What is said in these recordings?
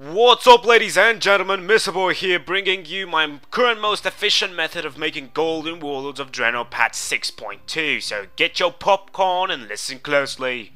What's up ladies and gentlemen, Mr. Boy here bringing you my current most efficient method of making gold in Warlords of Draenor patch 6.2, so get your popcorn and listen closely.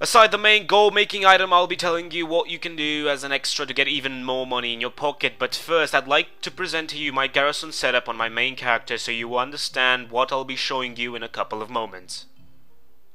Aside the main gold making item, I'll be telling you what you can do as an extra to get even more money in your pocket, but first I'd like to present to you my garrison setup on my main character so you understand what I'll be showing you in a couple of moments.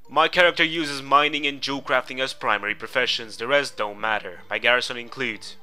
My character uses mining and jewel crafting as primary professions, the rest don't matter. My garrison includes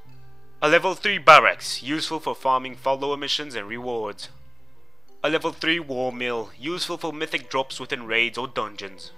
a level 3 barracks, useful for farming follower missions and rewards. A level 3 war mill, useful for mythic drops within raids or dungeons.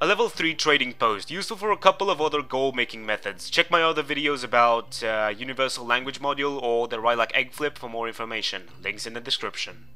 A level 3 trading post, useful for a couple of other gold making methods. Check my other videos about uh, universal language module or the Rylak egg flip for more information. Links in the description.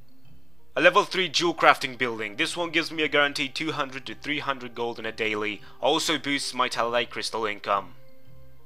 A level 3 jewel crafting building. This one gives me a guaranteed 200 to 300 gold in a daily. Also boosts my Taladite crystal income.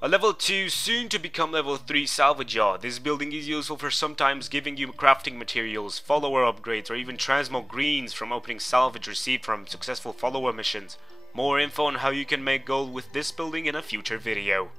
A level 2 soon to become level 3 salvage yard. This building is useful for sometimes giving you crafting materials, follower upgrades or even transmog greens from opening salvage received from successful follower missions. More info on how you can make gold with this building in a future video.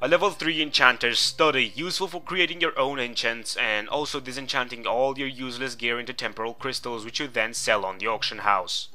A level 3 Enchanter's Study, useful for creating your own enchants and also disenchanting all your useless gear into temporal crystals which you then sell on the auction house.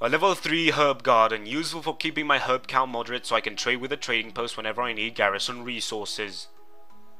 A level 3 Herb Garden, useful for keeping my herb count moderate so I can trade with a trading post whenever I need garrison resources.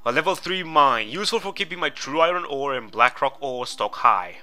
A level 3 Mine, useful for keeping my true iron ore and blackrock ore stock high.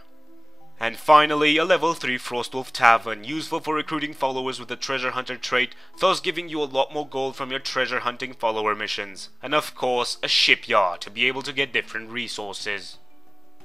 And finally, a level 3 Frostwolf Tavern, useful for recruiting followers with the Treasure Hunter trait, thus giving you a lot more gold from your treasure hunting follower missions. And of course, a shipyard to be able to get different resources.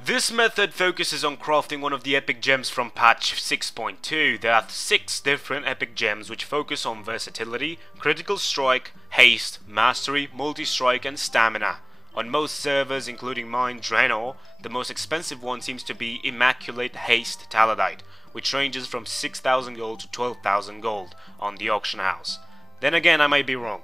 This method focuses on crafting one of the epic gems from patch 6.2. There are 6 different epic gems which focus on versatility, critical strike, haste, mastery, multi-strike and stamina. On most servers, including mine Draenor, the most expensive one seems to be Immaculate Haste Taladite, which ranges from 6,000 gold to 12,000 gold on the auction house. Then again, I might be wrong,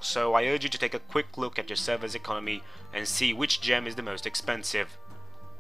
so I urge you to take a quick look at your server's economy and see which gem is the most expensive.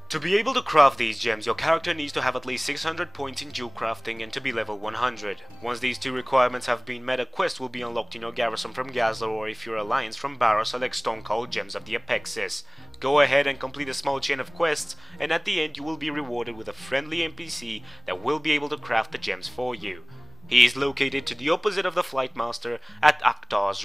To be able to craft these gems, your character needs to have at least 600 points in jewel crafting and to be level 100. Once these two requirements have been met, a quest will be unlocked in your garrison from Gazlowe or if your alliance from Barrow select Stone Cold Gems of the Apexis. Go ahead and complete a small chain of quests, and at the end you will be rewarded with a friendly NPC that will be able to craft the gems for you. He is located to the opposite of the Flight Master at Aktar's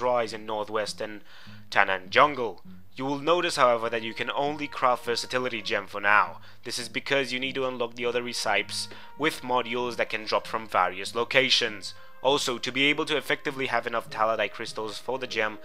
Rise in northwestern Tanaan Jungle. You will notice however that you can only craft versatility gem for now. This is because you need to unlock the other recipes with modules that can drop from various locations. Also, to be able to effectively have enough Taladite crystals for the gem,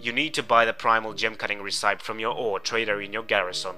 you need to buy the primal gem cutting recipe from your ore trader in your garrison.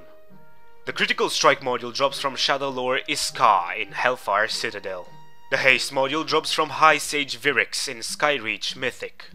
The critical strike module drops from Shadow Lord Iskar in Hellfire Citadel. The haste module drops from High Sage Viryx in Skyreach Mythic.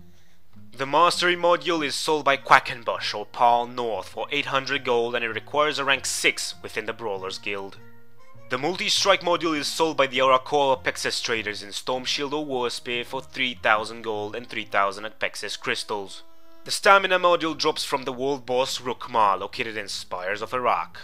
The Mastery module is sold by Quackenbush or Paul North for 800 gold and it requires a rank 6 within the Brawlers Guild. The Multi-Strike module is sold by the Oracle Apexis traders in Stormshield or Warspear for 3000 gold and 3000 Apexis crystals. The Stamina module drops from the world boss Rukhmar located in Spires of Arak.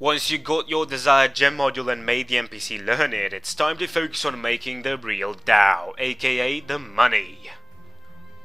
Once you got your desired gem module and made the NPC learn it, it's time to focus on making the real dough, aka the money.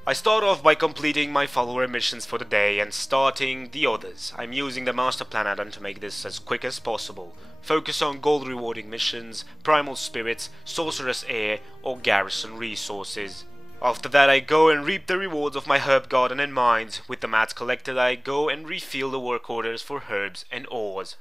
I start off by completing my follower missions for the day and starting the others. I'm using the master plan add-on to make this as quick as possible. Focus on gold rewarding missions, primal spirits, Sorcerous Air or garrison resources. After that I go and reap the rewards of my herb garden and mines. With the mats collected I go and refill the work orders for herbs and ores.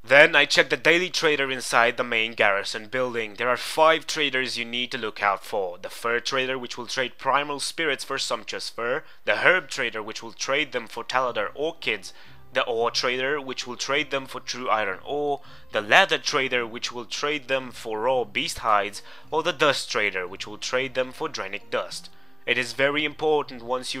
Then I check the daily trader inside the main garrison building. There are five traders you need to look out for. The fur trader which will trade primal spirits for sumptuous fur, the herb trader which will trade them for Talador orchids, the ore trader which will trade them for true iron ore, the leather trader which will trade them for raw beast hides, or the dust trader which will trade them for Draenic dust. It is very important once you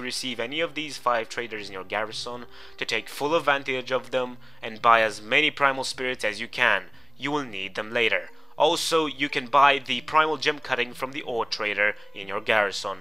receive any of these 5 traders in your garrison to take full advantage of them and buy as many primal spirits as you can. You will need them later. Also, you can buy the primal gem cutting from the ore trader in your garrison.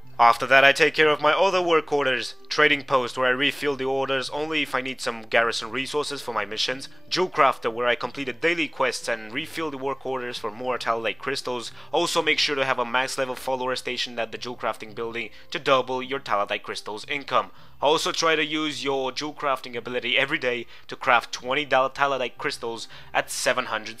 After that I take care of my other work orders, trading post where I refill the orders only if I need some garrison resources for my missions, jewel crafter where I complete daily quests and refill the work orders for more Taladite crystals, also make sure to have a max level follower stationed at the jewel crafting building to double your Taladite crystals income. Also try to use your jewel crafting ability every day to craft 20 Taladite crystals at 700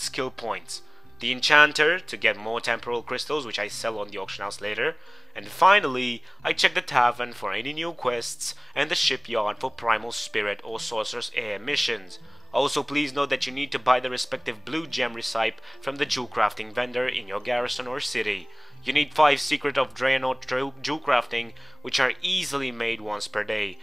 skill points. The enchanter to get more temporal crystals which I sell on the auction house later, and finally I check the tavern for any new quests and the shipyard for primal spirit or sorcerer's Air missions. Also please note that you need to buy the respective blue gem recipe from the jewel crafting vendor in your garrison or city. You need 5 secret of Draenor jewel crafting which are easily made once per day.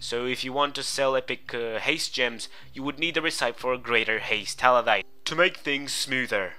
So if you want to sell epic uh, haste gems you would need the recipe for a greater haste taladite to make things smoother.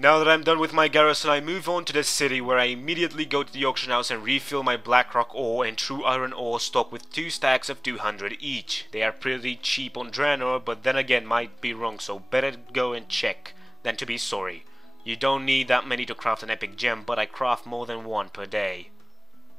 Now that I'm done with my garrison, I move on to the city where I immediately go to the auction house and refill my blackrock ore and true iron ore stock with two stacks of 200 each. They are pretty cheap on Draenor, but then again might be wrong, so better go and check than to be sorry. You don't need that many to craft an epic gem, but I craft more than one per day.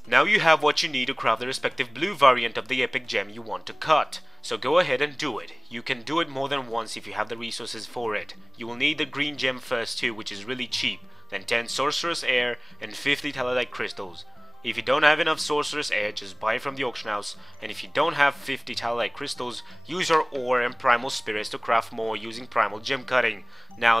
Now you have what you need to craft the respective blue variant of the epic gem you want to cut. So go ahead and do it. You can do it more than once if you have the resources for it. You will need the green gem first too, which is really cheap, then 10 Sorcerer's air and 50 Taladite crystals. If you don't have enough Sorcerer's air, just buy it from the auction house, and if you don't have 50 Taladite crystals, use your ore and primal spirits to craft more using primal gem cutting. Now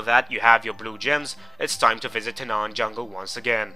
that you have your blue gems, it's time to visit Tanaan Jungle once again.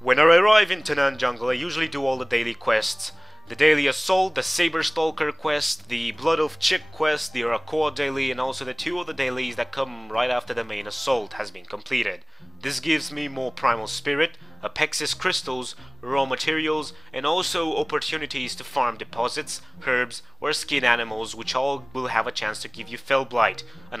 When I arrive in Tanaan Jungle, I usually do all the daily quests. The Daily Assault, the Saber Stalker quest, the Blood of Chick quest, the Arakkoa daily, and also the two other dailies that come right after the main assault has been completed. This gives me more Primal Spirit, Apexis crystals, raw materials, and also opportunities to farm deposits, herbs, or skin animals which all will have a chance to give you Felblight, an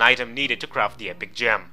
item needed to craft the epic gem.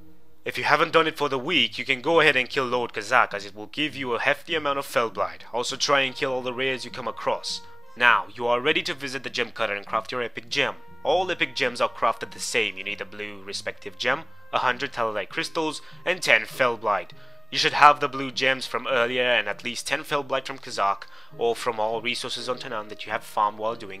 If you haven't done it for the week, you can go ahead and kill Lord Kazzak as it will give you a hefty amount of Felblight. Also try and kill all the rares you come across. Now, you are ready to visit the gem cutter and craft your epic gem. All epic gems are crafted the same. You need a blue respective gem, 100 Taladite crystals, and 10 Felblight. You should have the blue gems from earlier and at least 10 Felblight from Kazzak, or from all resources on Tanaan that you have farmed while doing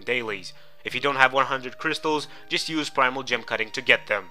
dailies. If you don't have 100 crystals, just use primal gem cutting to get them.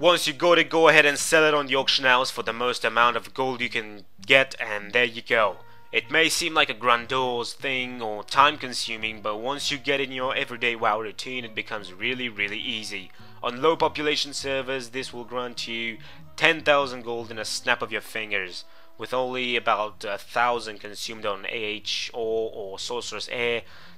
Once you got it, go ahead and sell it on the auction house for the most amount of gold you can get, and there you go. It may seem like a grandiose thing or time consuming, but once you get in your everyday WoW routine, it becomes really, really easy. On low population servers, this will grant you 10,000 gold in a snap of your fingers, with only about a thousand consumed on AH or, or Sorcerer's Air,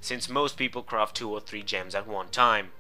since most people craft two or three gems at one time.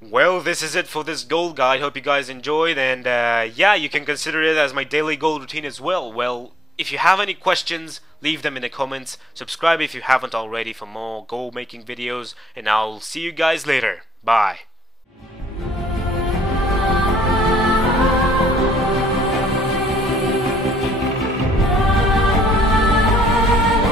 Well, this is it for this gold guide. Hope you guys enjoyed, and uh, yeah, you can consider it as my daily gold routine as well. Well, if you have any questions, leave them in the comments. Subscribe if you haven't already for more gold making videos, and I'll see you guys later. Bye.